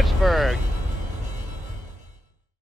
Pittsburgh.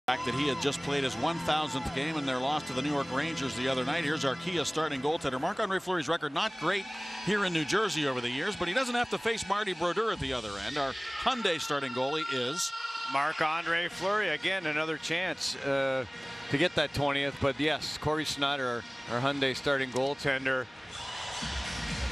fact that he had just played his 1,000th game in their loss to the New York Rangers the other night. Here's our Kia starting goaltender. Marc-Andre Fleury's record not great here in New Jersey over the years, but he doesn't have to face Marty Brodeur at the other end. Our Hyundai starting goalie is Marc-Andre Fleury, again, another chance uh, to get that 20th. But yes, Cory Schneider, our, our Hyundai starting goaltender.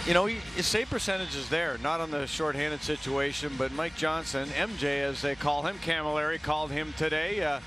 You know, his save percentage is there, not on the shorthanded situation, but Mike Johnson, MJ as they call him, Cammalleri called him today uh,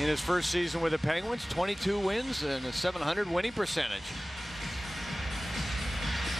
in his first season with the Penguins, 22 wins and a 700 winning percentage.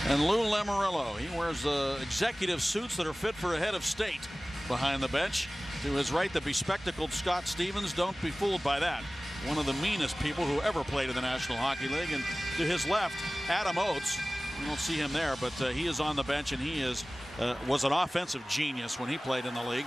and Lou Lamoriello. He wears the executive suits that are fit for a head of state behind the bench. To his right, the bespectacled Scott Stevens. Don't be fooled by that. One of the meanest people who ever played in the National Hockey League. And to his left, Adam Oates. You don't see him there, but uh, he is on the bench and he is uh, was an offensive genius when he played in the league.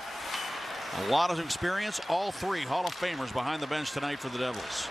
A lot of experience. All three Hall of Famers behind the bench tonight for the Devils.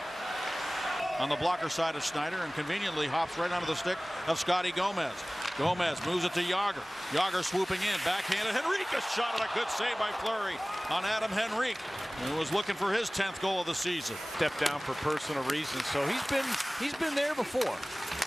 On the blocker side of Schneider and conveniently hops right onto the stick of Scotty Gomez. Gomez moves it to Jagr. Jagr swooping in, backhanded. Henrique shot at a good save by Fleury on Adam Henrique, who was looking for his 10th goal of the season. Stepped down for personal reasons, so he's been he's been there before.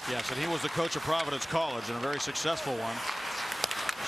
Yes, and he was the coach of Providence College and a very successful one.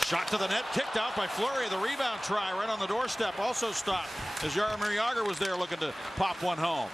Shot to the net, kicked out by Fleury. The rebound try right on the doorstep also stopped as Jaromir Jagr was there looking to pop one home.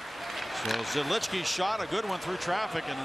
So Zidlicky shot a good one through traffic, and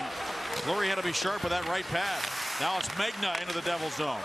Fleury had to be sharp with that right pad. Now it's Megna into the Devil zone.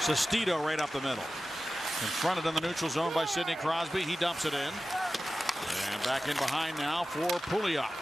Sestito right up the middle. Confronted in the neutral zone by Sidney Crosby. He dumps it in. And back in behind now for Pouliot.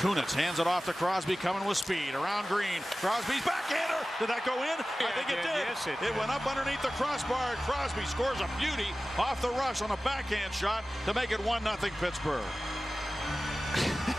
Kunitz hands it off to Crosby coming with speed around Greene. Crosby's backhander. Did that go in? I think it it did. did. Yes, it it did. went up underneath the crossbar. Crosby scores a beauty off the rush on a backhand shot to make it 1 0 Pittsburgh.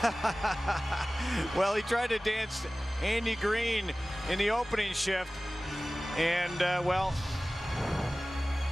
Well, he tried to dance Andy Greene in the opening shift, and uh, well,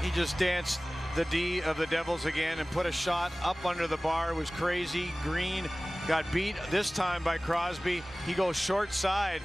he just danced the D of the Devils again and put a shot up under the bar. It was crazy. Greene got beat this time by Crosby. He goes short side.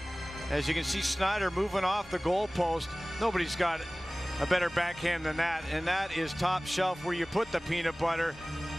As you can see, Schneider moving off the goalpost. Nobody's got a better backhand than that, and that is top shelf where you put the peanut butter.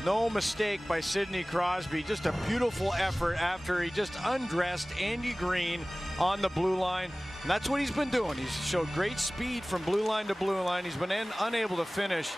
No mistake by Sidney Crosby. Just a beautiful effort after he just undressed Andy Greene on the blue line. And that's what he's been doing. He's showed great speed from blue line to blue line. He's been un- unable to finish.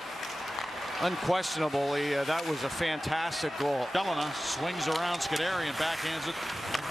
Unquestionably, uh, that was a fantastic goal. Delana swings around Scuderi and backhands it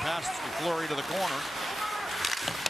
past Fleury to the corner.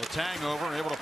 The tang over, able to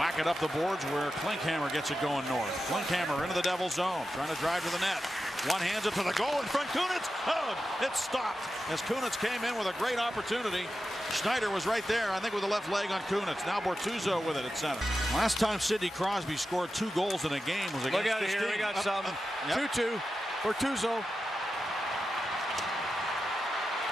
whack it up the boards where Klinkhammer gets it going north. Klinkhammer into the Devil zone, trying to drive to the net. One hands it to the goal in front. Kunitz. Oh, it stopped as Kunitz came in with a great opportunity. Schneider was right there, I think, with the left leg on Kunitz. Now Bortuzzo with it at center. Last time Sidney Crosby scored two goals in a game was against Look this here. We got Up, some. up, yep. 2-2 for Tuzo.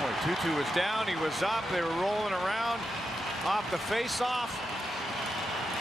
Boy, Tootoo was down. He was up. They were rolling around off the face-off.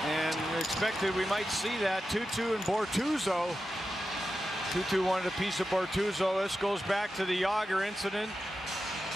And we expected we might see that. Tootoo and Bortuzzo. Tootoo wanted a piece of Bortuzzo. This goes back to the Jagr incident.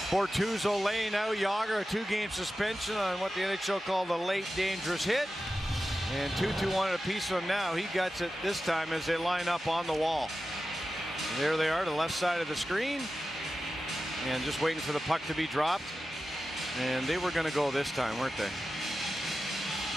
Bortuzzo laying out Jagr a two-game suspension on what the NHL called a late dangerous hit. And Tootoo wanted a piece of him now. He gets it this time as they line up on the wall. And there they are, the left side of the screen. And just waiting for the puck to be dropped. And they were going to go this time, weren't they?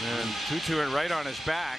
And Tootoo went right on his back.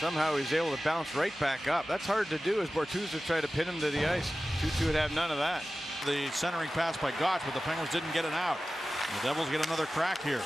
Somehow he's able to bounce right back up. That's hard to do as Bortuzzo tried to pin him to the ice. Tootoo would have none of that. The centering pass by Goc, but the Penguins didn't get it out. The Devils get another crack here.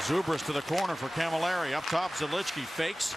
Zubrus to the corner for Cammalleri. Up top, Zidlicky fakes.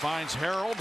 Finds Harrold.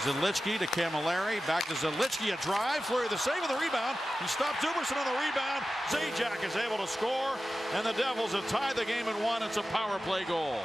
Zidlicky to Cammalleri. Back to Zidlicky. A drive. Fleury the save of the rebound. He stopped Zuberson on the rebound. Zajac is able to score. And the Devils have tied the game at one. It's a power play goal.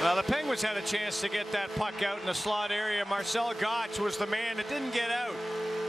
Well, the Penguins had a chance to get that puck out in the slot area. Marcel Goc was the man that didn't get out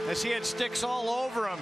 as he had sticks all over him.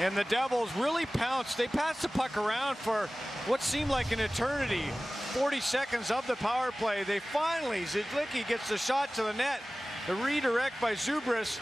And the Devils really pounced. They passed the puck around for what seemed like an eternity. 40 seconds of the power play. They finally, Zidlicky gets the shot to the net. The redirect by Zubrus.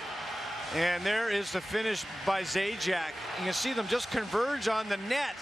And there is the finish by Zajac. You can see them just converge on the net.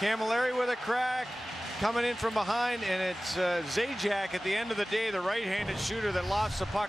Cammalleri with a crack. Coming in from behind, and it's uh, Zajac at the end of the day, the right-handed shooter that lost the puck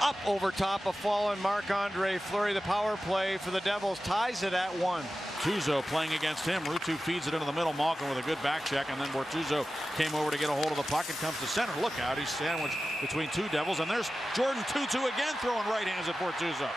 up over top of fallen Marc-Andre Fleury. The power play for the Devils ties it at one. Bortuzzo playing against him. Ruutu feeds it into the middle. Malkin with a good back check, and then Bortuzzo came over to get a hold of the puck. It comes to center. Look out, he's sandwiched between two Devils, and there's Jordin Tootoo again throwing right hands at Bortuzzo.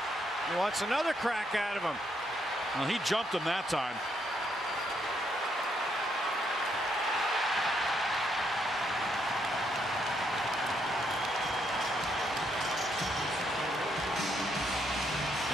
He wants another crack out of him. Well, he jumped him that time.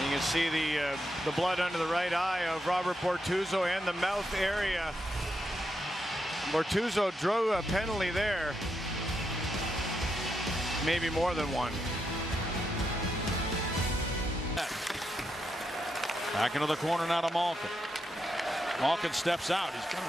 You can see the uh, the blood under the right eye of Robert Bortuzzo and the mouth area. Bortuzzo drew a penalty there. Maybe more than one. Back into the corner now to Malkin. Malkin steps out. He's an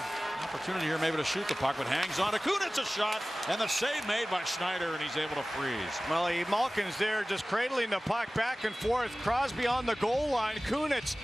opportunity here maybe to shoot the puck, but hangs on to a shot, and the save made by Schneider, and he's able to freeze. Well, he, Malkin's there just cradling the puck back and forth. Crosby on the goal line. Kunitz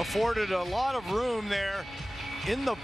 afforded a lot of room there in the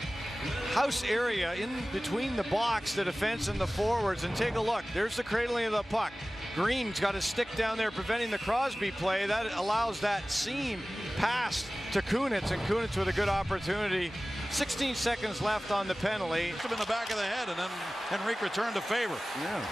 house area in between the box, the defense and the forwards. And take a look. There's the cradling of the puck. Greene's got a stick down there preventing the Crosby play. That allows that seam pass to Kunitz, and Kunitz with a good opportunity. 16 seconds left on the penalty. Him in the back of the head, and then Henrique returned to favor. Yeah.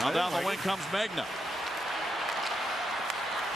Now down the wing comes Megna.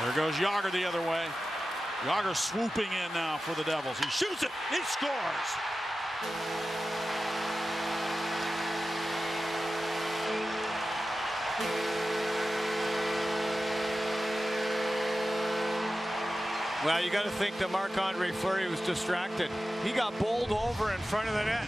There goes Jagr the other way. Jagr swooping in now for the Devils. He shoots it. He scores. Well, you got to think that Marc-Andre Fleury was distracted. He got bowled over in front of the net.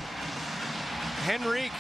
Henrique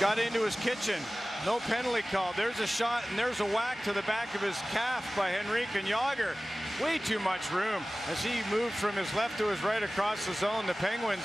got into his kitchen. No penalty call. There's a shot and there's a whack to the back of his calf by Henrique and Jagr. Way too much room as he moved from his left to his right across the zone. The Penguins,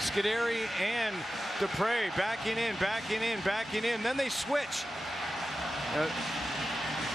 Scuderi and Dupre backing in, backing in, backing in. Then they switch. Uh,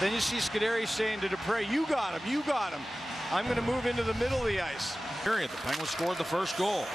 then you see Scuderi saying to Dupre, you got him, you got him. I'm going to move into the middle of the ice. Period. The Penguins scored the first goal.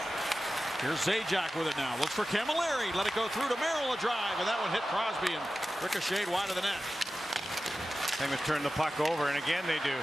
Here's Zajac with it now. Looks for Cammalleri. Let it go through to Merrill a drive, and that one hit Crosby and ricocheted wide of the net. Penguins turn the puck over, and again they do.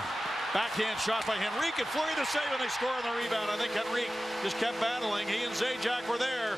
Backhand shot by Henrique, and Fleury to save, and they score on the rebound. I think Henrique just kept battling. He and Zajac were there,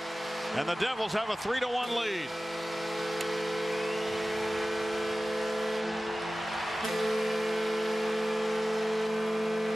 and the Devils have a 3 to 1 lead.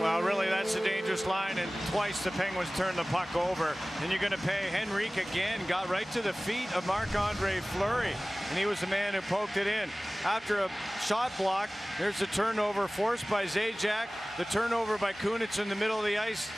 Well, really, that's a dangerous line, and twice the Penguins turned the puck over. And you're going to pay Henrique again, got right to the feet of Marc-Andre Fleury, and he was the man who poked it in. After a shot block, there's the turnover forced by Zajac, the turnover by Kunitz in the middle of the ice,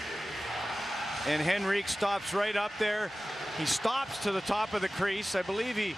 and Henrique stops right up there. He stops to the top of the crease. I believe he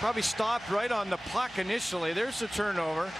probably stopped right on the puck initially. There's the turnover.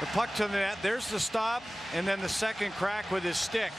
The puck to the net. There's the stop, and then the second crack with his stick.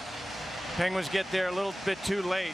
Penguins get there a little bit too late,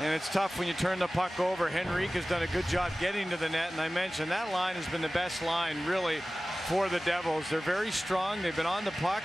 and it's tough when you turn the puck over. Henrique has done a good job getting to the net, and I mentioned that line has been the best line really for the Devils. They're very strong. They've been on the puck,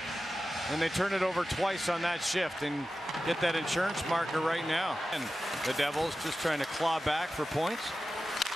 and they turn it over twice on that shift and get that insurance marker right now. And the Devils just trying to claw back for points.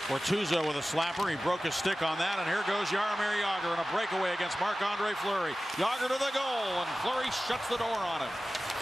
Bortuzzo with a slapper. He broke his stick on that, and here goes Jaromir Jagr in a breakaway against Marc-Andre Fleury. Jagr to the goal, and Fleury shuts the door on him.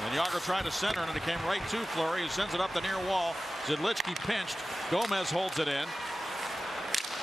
And Jagr tried to center, and it came right to Fleury. He sends it up the near wall. Zidlicky pinched. Gomez holds it in.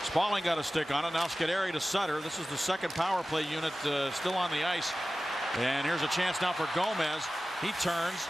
Spaling got a stick on it. Now Scuderi to Sutter. This is the second power play unit uh, still on the ice. And here's a chance now for Gomez. He turns,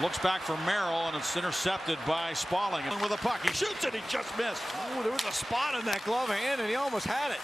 Looks back for Merrill, and it's intercepted by Spaling. And with a puck, he shoots it. He just missed. Ooh, there was a spot in that glove hand, and he almost had it.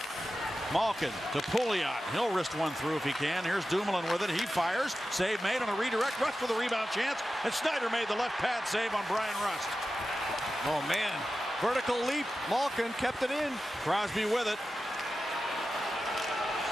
Malkin to Pouliot. He'll wrist one through if he can. Here's Dumoulin with it. He fires. Save made on a redirect. Rust for the rebound chance. And Schneider made the left pad save on Bryan Rust. Oh, man. Vertical leap. Malkin kept it in. Crosby with it.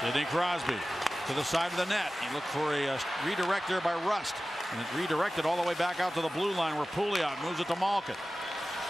Sidney Crosby to the side of the net. He looked for a uh, redirect there by Rust. And it redirected all the way back out to the blue line where Pouliot moves it to Malkin.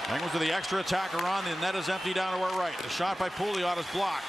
Penguins with the extra attacker on. The net is empty down to our right. The shot by Pouliot is blocked.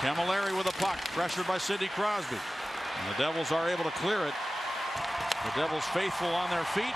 Cammalleri with a puck. Pressured by Sidney Crosby. And the Devils are able to clear it. The Devils faithful on their feet.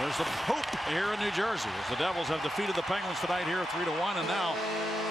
There's the hope here in New Jersey as the Devils have defeated the Penguins tonight here 3 to 1 and now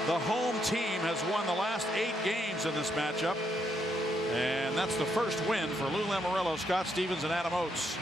the home team has won the last eight games in this matchup and that's the first win for Lou Lamoriello, Scott Stevens and Adam Oates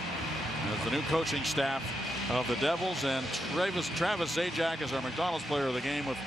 as the new coaching staff of the Devils and Travis Travis Zajac is our McDonald's player of the game with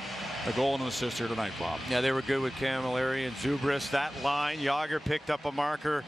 a goal and an assist here tonight Bob. Yeah they were good with Cammalleri and Zubrus that line Jagr picked up a marker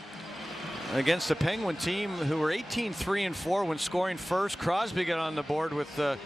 against the Penguin team who were 18 3 and 4 when scoring first. Crosby got on the board with uh,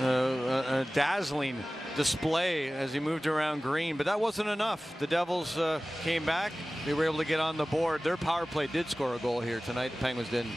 uh, a, dazzling display as he moved around Greene, but that wasn't enough. The Devils uh, came back. They were able to get on the board. Their power play did score a goal here tonight. The Penguins didn't.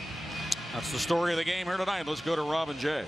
That's the story of the game here tonight. Let's go to Robin Jay.